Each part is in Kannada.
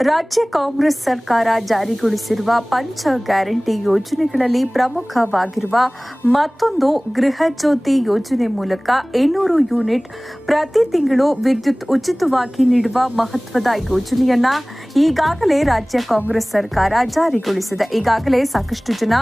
ರಾಜ್ಯ ಕಾಂಗ್ರೆಸ್ ಸರ್ಕಾರ ಜಾರಿಗೊಳಿಸಿರುವ ಪಂಚ ಗ್ಯಾರಂಟಿ ಯೋಜನೆಗಳಲ್ಲಿ ಪ್ರಮುಖವಾಗಿರುವ ಮತ್ತೊಂದು ಗೃಹ ಜ್ಯೋತಿ ಯೋಜನೆ ಮೂಲಕ ಇನ್ನೂರು ಯೂನಿಟ್ ಪ್ರತಿ ತಿಂಗಳು ವಿದ್ಯುತ್ ಉಚಿತವಾಗಿ ನೀಡುವ ಮಹತ್ವದ ಯೋಜನೆಯನ್ನ ಈಗಾಗಲೇ ರಾಜ್ಯ ಕಾಂಗ್ರೆಸ್ ಸರ್ಕಾರ ಜಾರಿಗೊಳಿಸಿದೆ. ಈಗಾಗಲೇ ಸಾಕಷ್ಟು ಜನ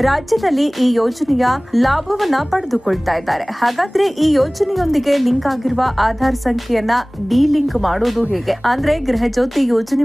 ರಾಜ್ಯದಲ್ಲಿ ಈ ಯೋಜನೆಯ ಲಾಭವನ್ನ ಪಡೆದುಕೊಳ್ತಾ ಇದ್ದಾರೆ. ಹಾಗಾದ್ರೆ ಈ ಯೋಜನೆಯೊಂದಿಗೆ ಲಿಂಕ್ ಆಗಿರುವ ಆಧಾರ್ ಸಂಖ್ಯೆಯನ್ನ ಡಿಲಿಂಕ್ ಮಾಡೋದು ಹೇಗೆ? ಅಂದ್ರೆ ಗೃಹ ಜ್ಯೋತಿ ಯೋಜನೆ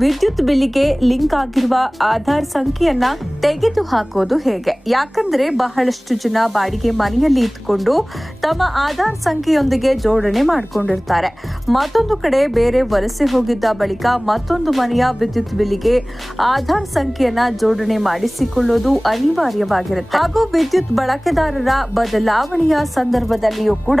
ವಿದ್ಯುತ್ ಬಿಲ್ಲಿಗೆ ಲಿಂಕ್ ಆಗಿರುವ ಆಧಾರ್ ಸಂಖ್ಯೆಯನ್ನ ತೆಗೆದು ಹಾಕೋದು ಹೇಗೆ? ಯಾಕಂದ್ರೆ ಬಹಳಷ್ಟು ಜನ ಬಾಡಿಗೆ ಮನೆಯಲ್ಲಿ ಇದ್ಕೊಂಡು ತಮ್ಮ ಆಧಾರ್ ಸಂಖ್ಯೆಯೊಂದಿಗೆ ಜೋಡಣೆ ಮಾಡಿಕೊಂಡಿರ್ತಾರೆ. ಮತ್ತೊಂದು ಕಡೆ ಬೇರೆ ವಲಸೆ ಹೋಗಿದ್ದ ಬಳಿಕ ಮತ್ತೊಂದು ಮನೆಯ ವಿದ್ಯುತ್ ಬಿಲ್ಲಿಗೆ ಆಧಾರ್ ಸಂಖ್ಯೆಯನ್ನ ಜೋಡಣೆ ಮಾಡಿಸಿಕೊಳ್ಳೋದು ಅನಿವಾರ್ಯವಾಗಿರುತ್ತೆ. ಹಾಗೂ ವಿದ್ಯುತ್ ಬಳಕೆದಾರರ ಬದಲಾವಣೆಯ ಸಂದರ್ಭದಲ್ಲಿಯೂ ಕೂಡ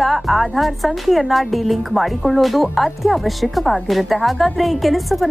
ಆಧಾರ್ ಸಂಖ್ಯೆಯನ್ನ ಡಿಲಿಂಕ್ ಮಾಡಿಕೊಳ್ಳೋದು ಅತ್ಯವಶ್ಯಕವಾಗಿರುತ್ತೆ. ಹಾಗಾದ್ರೆ ಈ ಕೆಲಸವನ್ನ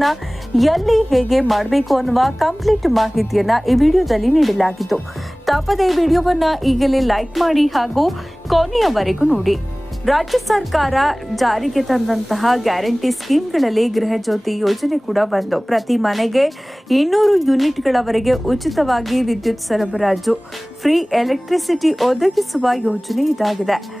ಎಲ್ಲಿ ಹೇಗೆ ಮಾಡಬೇಕು ಅನ್ನುವ ಕಂಪ್ಲೀಟ್ ಮಾಹಿತಿಯನ್ನ ಈ ವಿಡಿಯೋದಲ್ಲಿ ನೀಡಲಾಗಿತ್ತು. ತಪ್ಪದೆ ವಿಡಿಯೋವನ್ನ ಈಗಲೇ ಲೈಕ್ ಮಾಡಿ ಹಾಗೂ ಕೊನೆಯವರೆಗೂ ನೋಡಿ. ರಾಜ್ಯ ಸರ್ಕಾರ ಜಾರಿಗೆ ತಂದಂತಹ ಗ್ಯಾರಂಟಿ ಸ್ಕೀಮ್ಗಳಲ್ಲಿ ಗೃಹ ಜ್ಯೋತಿ ಯೋಜನೆ ಕೂಡ ಒಂದು ಪ್ರತಿ ಮನೆಗೆ ಇನ್ನೂರು ಯೂನಿಟ್ಗಳವರೆಗೆ ಉಚಿತವಾಗಿ ವಿದ್ಯುತ್ ಸರಬರಾಜು ಫ್ರೀ ಎಲೆಕ್ಟ್ರಿಸಿಟಿ ಒದಗಿಸುವ ಯೋಜನೆ ಇದಾಗಿದೆ.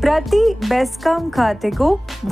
ಪ್ರತಿ ಬೆಸ್ಕಾಂ ಖಾತೆಗೂ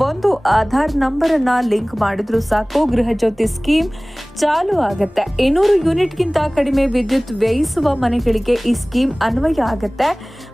ಒಂದು ಆಧಾರ್ ನಂಬರ್ ಅನ್ನ ಲಿಂಕ್ ಮಾಡಿದ್ರು ಸಾಕು. ಗೃಹ ಜ್ಯೋತಿ ಸ್ಕೀಮ್ ಚಾಲು ಆಗುತ್ತೆ. ಇನ್ನೂರು ಯೂನಿಟ್ಗಿಂತ ಕಡಿಮೆ ವಿದ್ಯುತ್ ವ್ಯಯಿಸುವ ಮನೆಗಳಿಗೆ ಈ ಸ್ಕೀಮ್ ಅನ್ವಯ ಆಗುತ್ತೆ.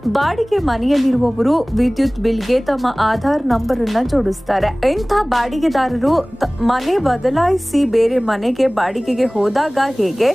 ಬಾಡಿಗೆ ಮನೆಯಲ್ಲಿರುವವರು ವಿದ್ಯುತ್ ಬಿಲ್ಗೆ ತಮ್ಮ ಆಧಾರ್ ನಂಬರ್ ಅನ್ನ ಜೋಡಿಸ್ತಾರೆ. ಇಂಥ ಬಾಡಿಗೆದಾರರು ಮನೆ ಬದಲಾಯಿಸಿ ಬೇರೆ ಮನೆಗೆ ಬಾಡಿಗೆಗೆ ಹೋದಾಗ ಹೇಗೆ?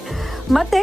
ಮತ್ತೆ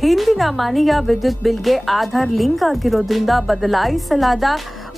ಹಿಂದಿನ ಮನೆಯ ವಿದ್ಯುತ್ ಬಿಲ್ಗೆ ಆಧಾರ್ ಲಿಂಕ್ ಆಗಿರೋದ್ರಿಂದ ಬದಲಾಯಿಸಲಾದ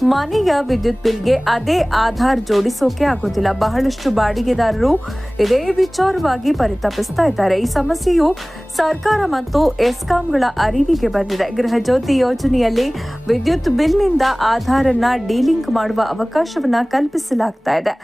ಮನೆಯ ವಿದ್ಯುತ್ ಬಿಲ್ಗೆ ಅದೇ ಆಧಾರ್ ಜೋಡಿಸೋಕೆ ಆಗೋದಿಲ್ಲ. ಬಹಳಷ್ಟು ಬಾಡಿಗೆದಾರರು ಇದೇ ವಿಚಾರವಾಗಿ ಪರಿತಪಿಸ್ತಾ ಇದ್ದಾರೆ. ಈ ಸಮಸ್ಯೆಯು ಸರ್ಕಾರ ಮತ್ತು ಎಸ್ಕಾಂಗಳ ಅರಿವಿಗೆ ಬಂದಿದೆ. ಗೃಹ ಜ್ಯೋತಿ ಯೋಜನೆಯಲ್ಲಿ ವಿದ್ಯುತ್ ಬಿಲ್ನಿಂದ ಆಧಾರನ್ನ ಡಿಲಿಂಕ್ ಮಾಡುವ ಅವಕಾಶವನ್ನ ಕಲ್ಪಿಸಲಾಗ್ತಾ ಇದೆ.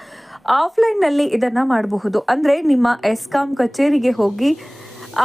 ಆಫ್ಲೈನ್ನಲ್ಲಿ ಇದನ್ನ ಮಾಡಬಹುದು. ಅಂದ್ರೆ ನಿಮ್ಮ ಎಸ್ಕಾಂ ಕಚೇರಿಗೆ ಹೋಗಿ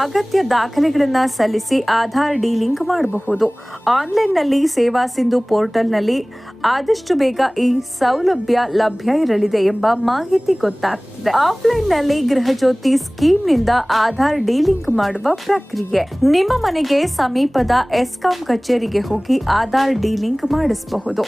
ಅಗತ್ಯ ದಾಖಲೆಗಳನ್ನು ಸಲ್ಲಿಸಿ ಆಧಾರ್ ಡಿ ಲಿಂಕ್ ಮಾಡಬಹುದು. ಆನ್ಲೈನ್ನಲ್ಲಿ ಸೇವಾ ಸಿಂಧು ಪೋರ್ಟಲ್ನಲ್ಲಿ ಆದಷ್ಟು ಬೇಗ ಈ ಸೌಲಭ್ಯ ಲಭ್ಯ ಇರಲಿದೆ ಎಂಬ ಮಾಹಿತಿ ಗೊತ್ತಾಗ್ತಿದೆ. ಆಫ್ಲೈನ್ನಲ್ಲಿ ಗೃಹಜ್ಯೋತಿ ಸ್ಕೀಮ್ನಿಂದ ಆಧಾರ್ ಡಿ ಲಿಂಕ್ ಮಾಡುವ ಪ್ರಕ್ರಿಯೆ. ನಿಮ್ಮ ಮನೆಗೆ ಸಮೀಪದ ಎಸ್ಕಾಂ ಕಚೇರಿಗೆ ಹೋಗಿ ಆಧಾರ್ ಡಿ ಲಿಂಕ್ ಮಾಡಿಸಬಹುದು.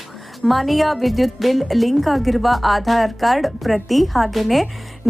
ಮನೆಯ ವಿದ್ಯುತ್ ಬಿಲ್ ಲಿಂಕ್ ಆಗಿರುವ ಆಧಾರ್ ಕಾರ್ಡ್ ಪ್ರತಿ ಹಾಗೆಯೇ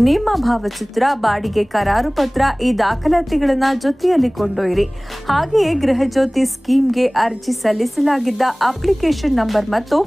ನಿಮ್ಮ ಭಾವಚಿತ್ರ, ಬಾಡಿಗೆ ಕರಾರು ಪತ್ರ ಈ ದಾಖಲಾತಿಗಳನ್ನು ಜೊತೆಯಲ್ಲಿ ಕೊಂಡೊಯ್ಯಿರಿ. ಹಾಗೆಯೇ ಗೃಹಜ್ಯೋತಿ ಸ್ಕೀಮ್ಗೆ ಅರ್ಜಿ ಸಲ್ಲಿಸಲಾಗಿದ್ದ ಅಪ್ಲಿಕೇಶನ್ ನಂಬರ್ ಮತ್ತು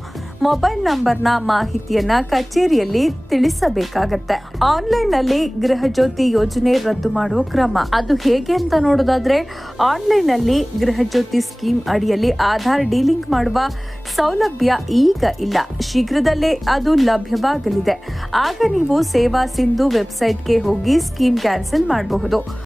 ಮೊಬೈಲ್ ನಂಬರ್ನ ಮಾಹಿತಿಯನ್ನ ಕಚೇರಿಯಲ್ಲಿ ತಿಳಿಸಬೇಕಾಗತ್ತೆ. ಆನ್ಲೈನ್ನಲ್ಲಿ ಗೃಹ ಯೋಜನೆ ರದ್ದು ಮಾಡುವ ಕ್ರಮ. ಅದು ಹೇಗೆ ಅಂತ ನೋಡೋದಾದ್ರೆ ಆನ್ಲೈನ್ನಲ್ಲಿ ಗೃಹ ಸ್ಕೀಮ್ ಅಡಿಯಲ್ಲಿ ಆಧಾರ್ ಡೀಲಿಂಕ್ ಮಾಡುವ ಸೌಲಭ್ಯ ಈಗ ಇಲ್ಲ. ಶೀಘ್ರದಲ್ಲೇ ಅದು ಲಭ್ಯವಾಗಲಿದೆ. ಆಗ ನೀವು ಸೇವಾ ಸಿಂಧು ವೆಬ್ಸೈಟ್ಗೆ ಹೋಗಿ ಸ್ಕೀಮ್ ಕ್ಯಾನ್ಸಲ್ ಮಾಡಬಹುದು.